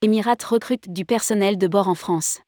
Emirates recrute du personnel de bord en France.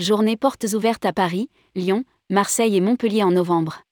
Journée portes ouvertes à Paris, Lyon, Marseille et Montpellier en novembre.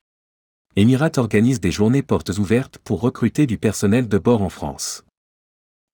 Emirates organise des journées portes ouvertes pour recruter du personnel de bord en France.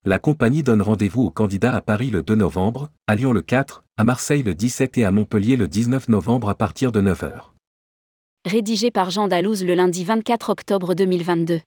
La compagnie donne rendez-vous aux candidats à Paris le 2 novembre, à Lyon le 4, à Marseille le 17 et à Montpellier le 19 novembre à partir de 9h. Rédigé par Jean Dalouse le lundi 24 octobre 2022.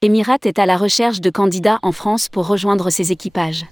Emirates est à la recherche de candidats en France pour rejoindre ses équipages.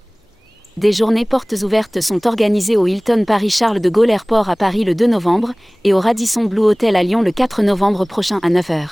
Des journées portes ouvertes sont organisées au Hilton Paris Charles de Gaulle Airport à Paris le 2 novembre et au Radisson Blue Hotel à Lyon le 4 novembre prochain à 9h.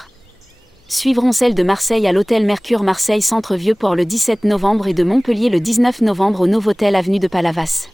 Suivront celles de Marseille à l'hôtel Mercure Marseille Centre Vieux-Port le 17 novembre et de Montpellier le 19 novembre au Novotel avenue de Palavas.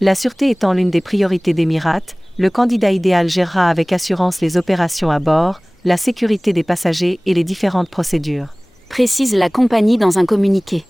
La sûreté étant l'une des priorités d'Emirates, le candidat idéal gérera avec assurance les opérations à bord, la sécurité des passagers et les différentes procédures. Précise la compagnie dans un communiqué.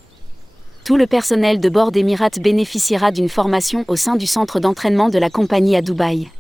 Tout le personnel de bord d'Emirates bénéficiera d'une formation au sein du centre d'entraînement de la compagnie à Dubaï.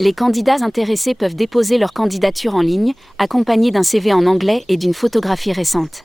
Les candidats intéressés peuvent déposer leur candidature en ligne, accompagnés d'un CV en anglais et d'une photographie récente.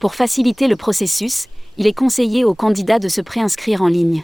Pour faciliter le processus, il est conseillé aux candidats de se préinscrire en ligne.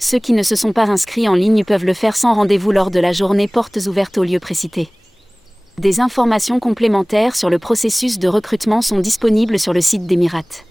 Ceux qui ne se sont pas inscrits en ligne peuvent le faire sans rendez-vous lors de la journée portes ouvertes au lieu précité. Des informations complémentaires sur le processus de recrutement sont disponibles sur le site d'Emirates.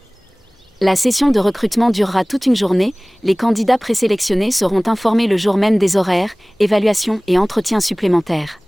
La session de recrutement durera toute une journée, les candidats présélectionnés seront informés le jour même des horaires, évaluations et entretiens supplémentaires.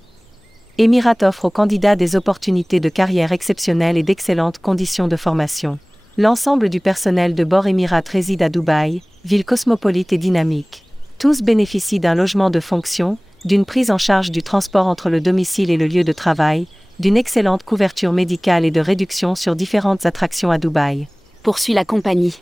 Emirates offre aux candidats des opportunités de carrière exceptionnelles et d'excellentes conditions de formation. L'ensemble du personnel de bord Emirates réside à Dubaï, ville cosmopolite et dynamique. Tous bénéficient d'un logement de fonction, d'une prise en charge du transport entre le domicile et le lieu de travail, d'une excellente couverture médicale et de réduction sur différentes attractions à Dubaï. Poursuit la compagnie.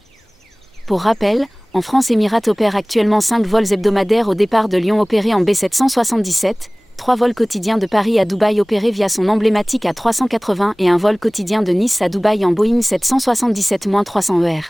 Pour rappel, en France Emirates opère actuellement 5 vols hebdomadaires au départ de Lyon opérés en B777, 3 vols quotidiens de Paris à Dubaï opérés via son emblématique A380 et un vol quotidien de Nice à Dubaï en Boeing 777-300ER.